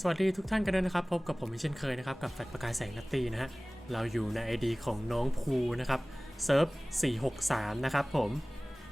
สวัสดีทุกท่านกันด้วยนะครับ พบกับผมเช่นเคยนะครับ กับแฟลชประกายแสงนัตตีนะฮะ เราอยู่ใน ID ของน้องภูนะครับเซิร์ฟ 463 นะครับผม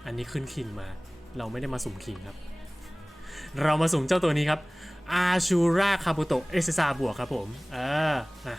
อันนี้ขึ้นคิงมา เราไม่ได้มาสุ่มคิงครับ เรามาสุ่มเจ้าตัวนี้ครับอาชูราคาบุโตเอซซาบวกครับผม เออนะ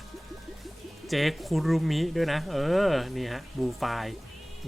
เจคุรุมิด้วยนะ เออ นี่ฮะบูไฟ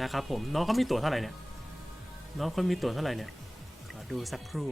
นะครับผม น้องเขามีตั๋วเท่าไหร่เนี่ย น้องเขามีตั๋วเท่าไหร่เนี่ย ขอดูสักครู่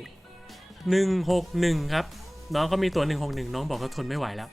161 ครับ น้องก็มีตัว 161 น้องบอกเขาทนไม่ไหวแล้ว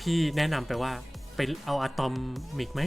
พี่แนะนำไปว่าไปเอาอะตอมมิกไหม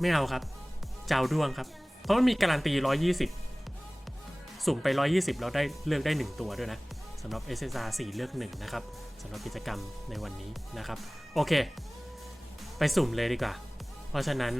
ไม่เอาครับ เจ้าด้วงครับ เพราะมันมีการันตี 120 สุ่มไป 120 แล้วได้เลือกได้ 1 ตัวด้วยนะสำหรับ SSR 4 เลือก 1 นะครับสำหรับกิจกรรมในวันนี้นะครับ โอเค ไปสุ่มเลยดีกว่า เพราะฉะนั้น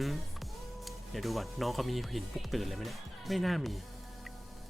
เดี๋ยวดูก่อน น้องเขามีหินปลุกตื่นเลยไหมเนี่ยไม่น่ามี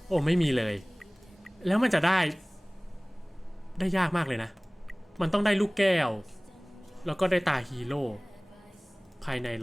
โอ้ไม่มีเลย แล้วมันจะได้ ได้ยากมากเลยนะ มันต้องได้ลูกแก้ว แล้วก็ได้ตาฮีโร่ภายใน 160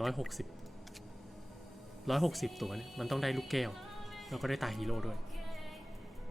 160 ตัวเนี่ยมันต้องได้ลูกแก้ว แล้วก็ได้ตาฮีโร่ด้วย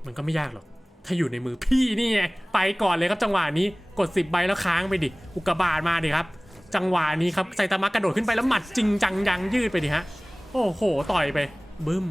มันก็ไม่ยากหรอก ถ้าอยู่ในมือพี่นี่ไงไปก่อนเลยครับจังหวะนี้กด 10 ใบแล้วค้างไปดิ อุกกาบาตมาดิครับ จังหวะนี้ครับไซตามะกระโดดขึ้นไปแล้วหมัดจริงจังยังยืดไปดิฮะ โอ้โห ต่อยไป บึ้ม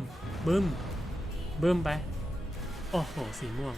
บึ้ม บึ้มไป โอ้โห สีม่วง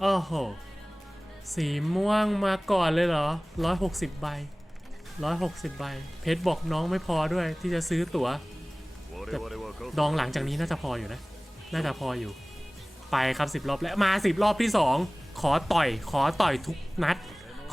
โอ้โห สีม่วงมาก่อนเลยเหรอร้อยหกสิบใบร้อยหกสิบใบ เพชรบอกน้องไม่พอด้วยที่จะซื้อตั๋ว ดองหลังจากนี้น่าจะพออยู่นะ น่าจะพออยู่ ไปครับสิบรอบแล้วมาสิบรอบที่สองขอต่อย ขอต่อยทุกนัด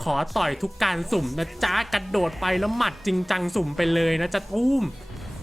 ขอต่อยทุกการสุ่มนะจ๊ะกระโดดไปแล้วหมัดจริงจังสุ่มไปเลยนะจะตุ้ม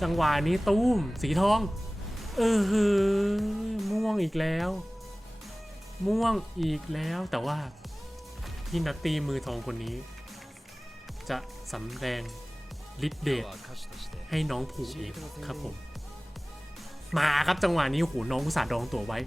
จังหวะนี้ตุ้ม สีทอง เออเฮ้ม่วงอีกแล้ว ม่วงอีกแล้วแต่ว่า พี่นัตตี้มือทองคนนี้ จะสำแดงฤทธิ์เดชให้น้องผูกเองครับผม มาครับจังหวะนี้โอ้โหน้องอุตส่าห์ดองตัวไว้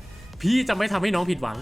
พี่จะไม่ทำให้น้องผิดหวัง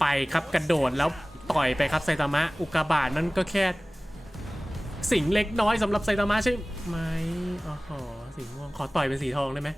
ไปครับกระโดดแล้วต่อยไปครับไซตามะ อุกกาบาตนั่นก็แค่ สิ่งเล็กน้อยสำหรับไซตามะใช่ไหมอ๋อสีม่วงขอต่อยเป็นสีทองได้ไหม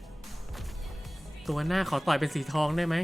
ตัวหน้าขอต่อยเป็นสีทองได้ไหม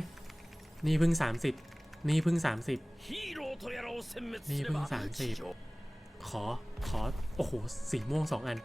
นี่เพิ่ง 30 นี่เพิ่ง 30 มีเพิ่งสามสิบขอขอโอ้โหสีม่วงสองอัน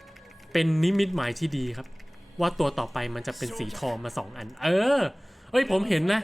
เป็นนิมิตหมายที่ดีครับ ว่าตัวต่อไปมันจะเป็นสีทองมาสองอัน เออ เอ้ยผมเห็นนะ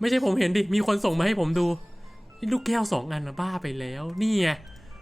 ไม่ใช่ผมเห็นดิ มีคนส่งมาให้ผมดูลูกแก้วสองอันนะบ้าไปแล้วนี่ไง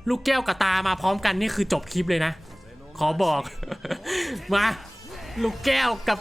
ลูกแก้วกับตามาพร้อมกันนี่คือจบคลิปเลยนะ ขอบอก มา ลูกแก้วกับ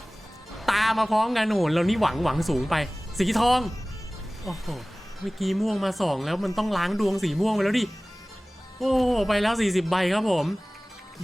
ตามาพร้อมกันโหนเรานี่หวังหวังสูงไป สีทองโอ้โห มื่อกี้ม่วงมาสองแล้วมันต้องล้างดวงสีม่วงไปแล้วดิ โอ้ไปแล้ว 40 ใบครับผม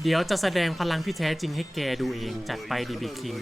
เดี๋ยวจะแสดงพลังที่แท้จริงให้แกดูเองจัดไปดิบิคิง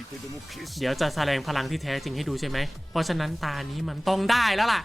เดี๋ยวจะแสดงพลังที่แท้จริงให้ดูใช่ไหม เพราะฉะนั้นตานี้มันต้องได้แล้วล่ะ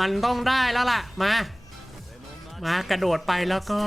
มันต้องได้แล้วล่ะ มา มากระโดดไปแล้วก็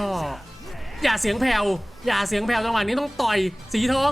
อย่าเสียงแผ่วอย่าเสียงแผ่วจังหวะนี้ต้องต่อยสีทอง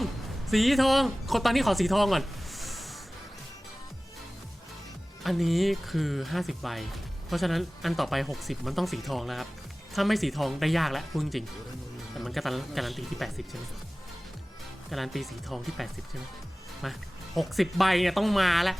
สีทองคนตอนนี้ขอสีทองก่อน อันนี้คือ 50ใบ เพราะฉะนั้นอันต่อไป 60 มันต้องสีทองแล้วครับ ถ้าไม่สีทองได้ยากแล้วพูดจริง แต่มันก็การันตีที่ 80 ใช่ไหมการันตีสีทองที่ 80 ใช่ไหมมา 60 ใบเนี่ยต้องมาแล้ว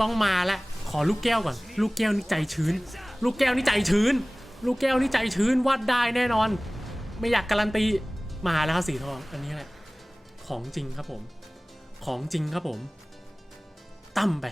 ต้องมาแล้ว ขอลูกแก้วก่อน ลูกแก้วนี่ใจชื้น ลูกแก้วนี่ใจชื้น ลูกแก้วนี่ใจชื้นวาดได้แน่นอน ไม่อยากการันตี มาแล้วครับสีทอง อันนี้แหละ ของจริงครับผม ของจริงครับผม ตั้มไป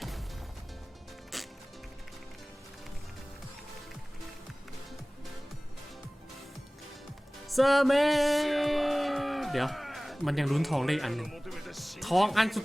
เซอร์เมเดี๋ยวมันยังลุ้นทองได้อีกอันหนึ่งทองอันสุด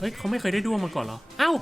เฮ้ยเขาไม่เคยได้ด้วงมาก่อนเหรอ เอ้า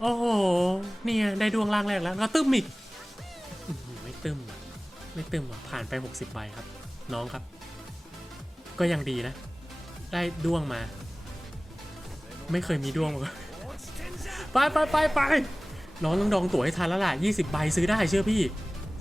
โอ้โห เนี่ไงได้ดวงล่างแรกแล้วแล้วตึ้มอีกไม่ตึ้มว่ะไม่ตึ้มว่ะผ่านไป 60ใบครับ น้องครับ ก็ยังดีนะ ได้ด้วงมา ไม่เคยมีด้วงมาก่อนไปไปไปไปน้องต้องดองตั๋วให้ทันแล้วล่ะ20ใบซื้อได้เชื่อพี่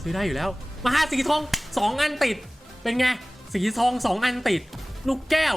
ซื้อได้อยู่แล้ว มาสีทองสองอันติด เป็นไง สีทองสองอันติด ลูกแก้ว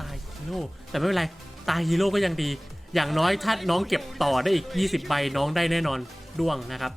ตายฮีโร่แต่ไม่เป็นไร ตายฮีโร่ก็ยังดี อย่างน้อยถ้าน้องเก็บต่อได้อีก 20 ใบน้องได้แน่นอนด้วงนะครับ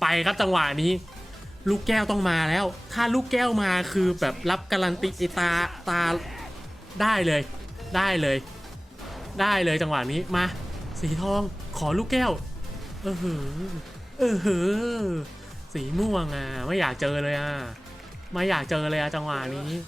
ไปครับจังหวะนี้ ลูกแก้วต้องมาแล้ว ถ้าลูกแก้วมาคือแบบรับการันตีไอตาตาได้เลย ได้เลย ได้เลยจังหวะนี้มา สีทองขอลูกแก้ว เออหือเออหือ สีม่วงอะไม่อยากเจอเลยอะไม่อยากเจอเลยอะจังหวะนี้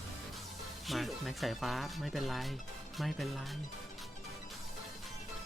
มาแม็กสายฟ้าไม่เป็นไร ไม่เป็นไร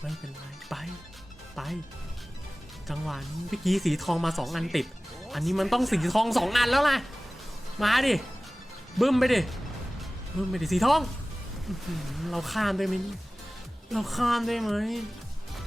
ไม่เป็นไรไปไป จังหวะนี้เมื่อกี้สีทองมาสองอันติด อันนี้มันต้องสีทองสองอันแล้วล่ะมาดิบึ้มไปดิบึ้มไปดิสีทองเราข้ามได้ไหมเราข้ามได้ไหม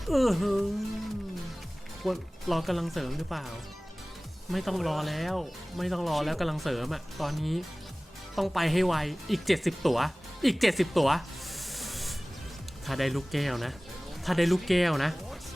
เออหือควรรอกำลังเสริมหรือเปล่า ไม่ต้องรอแล้ว ไม่ต้องรอแล้วกำลังเสริมอะตอนนี้ต้องไปให้ไวอีก 70 ตัวอีก 70 ตัว ถ้าได้ลูกแก้วนะ ถ้าได้ลูกแก้วนะ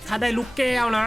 ถ้าได้ลูกแก้วนะ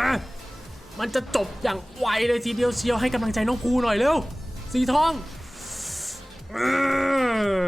มันจะจบอย่างไวเลยทีเดียวเชียวให้กำลังใจน้องภูหน่อยเร็วสีทองเออ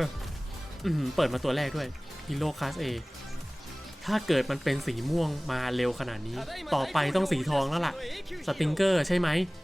อื้อหือเปิดมาตัวแรกด้วยฮีโร่คลาส A ถ้าเกิดมันเป็นสีม่วงมาเร็วขนาดนี้ ต่อไปต้องสีทองแล้วล่ะ สติงเกอร์ใช่ไหมหึหึ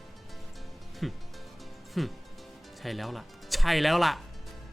ใช่แล้วล่ะ ใช่แล้วล่ะ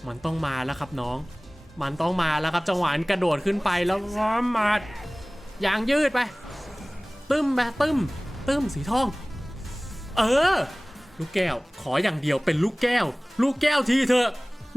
มันต้องมาแล้วครับน้อง มันต้องมาแล้วครับจังหวะกระโดดขึ้นไปแล้วร้อมมาดยางยืดไป ตึ้มไปตึ้ม ตึ้มสีทอง เออ ลูกแก้ว ขออย่างเดียวเป็นลูกแก้ว ลูกแก้วทีเถอะ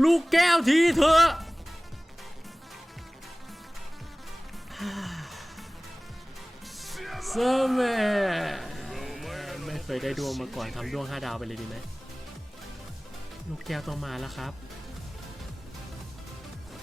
ลูกแก้วทีเถอะเซอร์แมนไม่เคยได้ดวงมาก่อนทำดวง5ดาวไปเลยดีไหม ลูกแก้วต้องมาแล้วครับ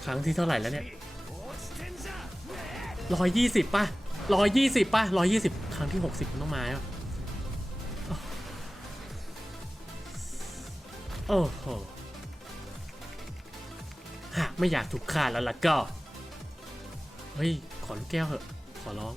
ครั้งที่เท่าไหร่แล้วเนี่ยร้อยยี่สิบป่ะร้อยยี่สิบป่ะร้อยยี่สิบครั้งที่หกสิบมันต้องมาอะโอ้โหหากไม่อยากถูกฆ่าแล้วล่ะก็ เฮ้ย ขอลูกแก้วเหอะ ขอร้อง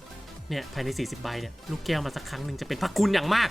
เนี่ย ภายใน 40 ใบเนี่ย ลูกแก้วมาสักครั้งหนึ่งจะเป็นพระคุณอย่างมาก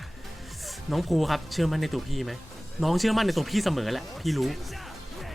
น้องภูครับ เชื่อมั่นในตัวพี่ไหม น้องเชื่อมั่นในตัวพี่เสมอแหละ พี่รู้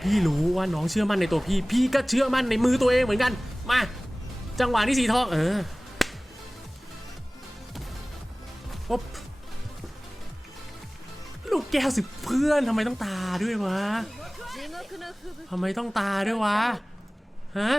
พี่รู้ว่าน้องเชื่อมั่นในตัวพี่ พี่ก็เชื่อมั่นในมือตัวเองเหมือนกัน มา จังหวะนี้สีทองเออปุ๊บลูกแก้วสิเพื่อนทำไมต้องตาด้วยวะทำไมต้องตาด้วยวะ ฮะ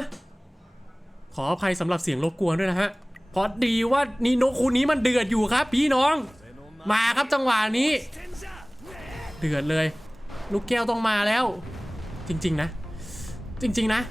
ขออภัยสำหรับเสียงรบกวนด้วยนะฮะพอดีว่านีโนคูนี้มันเดือดอยู่ครับ พี่น้อง มาครับจังหวะนี้ เดือดเลย ลูกแก้วต้องมาแล้ว จริง ๆ นะ จริง ๆ นะ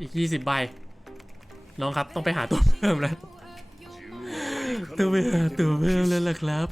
อีก 20 ใบ น้องครับต้องไปหาตัวเพิ่มแล้วต้องไปหาตัวเพิ่มแล้วล่ะครับ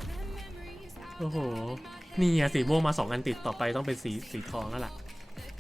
โอ้โห นี่อะสีม่วงมาสองอันติดต่อไปต้องเป็นสีสีทองแล้วล่ะ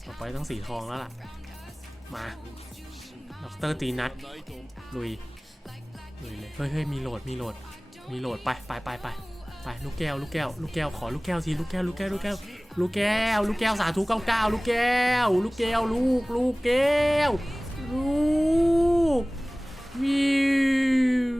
ต่อไปต้องสีทองแล้วล่ะ มาด็อกเตอร์ตีนัดลุยลุยเลยเฮ้ยเฮ้ยมีโหลดมีโหลด มีโหลดไปไปไปไปไปลูกแก้วลูกแก้วลูกแก้วขอลูกแก้วทีลูกแก้วลูกแก้วลูกแก้วลูกแก้วลูกแก้วสาธุเก้าเก้าลูกแก้ว ลูกแก้วลูกลูกแก้วลูกวิว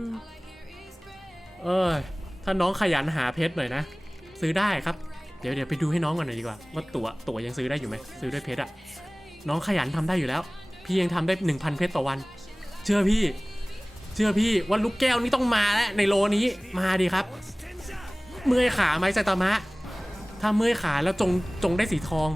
เอ้ยถ้าน้องขยันหาเพชรหน่อยนะ ซื้อได้ครับเดี๋ยวเดี๋ยวไปดูให้น้องก่อนหน่อยดีกว่าว่าตั๋วตั๋วยังซื้อได้อยู่ไหมซื้อด้วยเพชรอะน้องขยันทำได้อยู่แล้ว พี่ยังทำได้ 1,000 เพชรต่อวัน เชื่อพี่ เชื่อพี่ว่าลูกแก้วนี่ต้องมาแล้วในโลนี้มาดีครับ เมื่อยขาไหมไซตามะ ถ้าเมื่อยขาแล้วจงจงได้สีทอง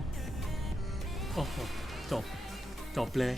โอ้โหจบ จบเลย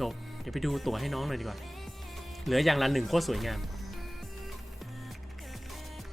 จบ เดี๋ยวไปดูตั๋วให้น้องหน่อยดีกว่า เหลืออย่างละหนึ่งโคตรสวยงาม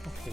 โอ้โห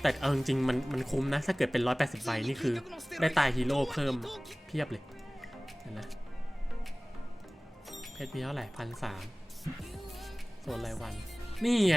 แต่เอาจริงๆมันมันคุ้มนะ ถ้าเกิดเป็น 180ใบนี่คือ ได้ตายฮีโร่เพิ่มเพียบเลยเห็นไหมเพชรมีเท่าไหร่พันสาม ส่วนรายวัน นี่ไง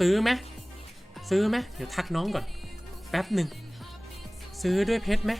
ซื้อไหมซื้อไหมเดี๋ยวทักน้องก่อน แป๊บหนึ่ง ซื้อด้วยเพชรไหม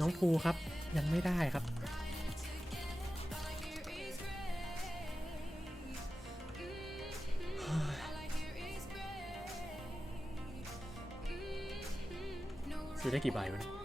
น้องภูครับ ยังไม่ได้ครับ ซื้อได้กี่ใบวะเนี่ย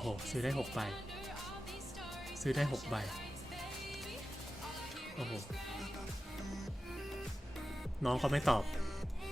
โห ซื้อได้หกใบ ซื้อได้หกใบ โอ้โห น้องเขาไม่ตอบ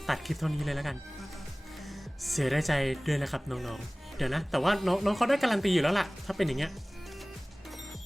ตัดคลิปเท่านี้เลยแล้วกัน เสียได้ใจด้วยนะครับน้องๆ เดี๋ยวนะ แต่ว่าน้องน้องเขาได้การันตีอยู่แล้วล่ะ ถ้าเป็นอย่างเงี้ย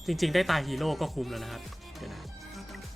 จริงๆ ได้ตายฮีโร่ก็คุ้มแล้วนะครับ เดี๋ยวนะ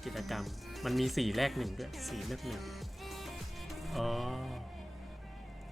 กิจกรรม มันมีสีแลกหนึ่งด้วยสีเลือกหนึ่งอ๋อ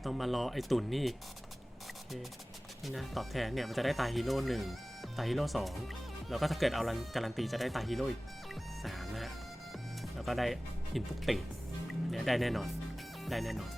ต้องมารอไอ้ตุ่นนี่อีก โอเค นี่นะตอบแทนเนี่ยมันจะได้ตาฮีโร่หนึ่งตาฮีโร่สองแล้วก็ถ้าเกิดเอารันการันตีจะได้ตาฮีโร่อีกสามนะฮะแล้วก็ได้หินพุกติเนี่ยได้แน่นอนได้แน่นอน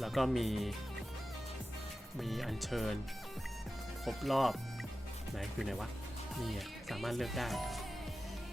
แล้วก็มีมีอัญเชิญครบรอบไหนอยู่ไหนวะนี่สามารถเลือกได้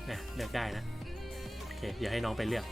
นะเลือกได้นะโอเคเดี๋ยวให้น้องไปเลือก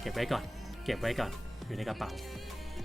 เก็บไว้ก่อน เก็บไว้ก่อนอยู่ในกระเป๋า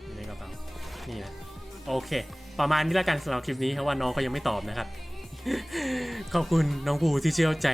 อยู่ในกระเป๋านี่นะโอเค ประมาณนี้แล้วกันสำหรับคลิปนี้ครับว่าน้องเขายังไม่ตอบนะครับ ขอบคุณน้องภูที่เชื่อใจ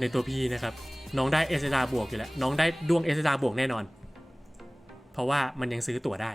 ในตัวพี่นะครับ น้องได้เอสดาบวกอยู่แล้ว น้องได้ดวงเอสดาบวกแน่นอน เพราะว่ามันยังซื้อตั๋วได้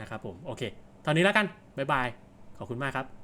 นะครับผม โอเค ตอนนี้แล้วกัน บ๊ายบาย ขอบคุณมากครับ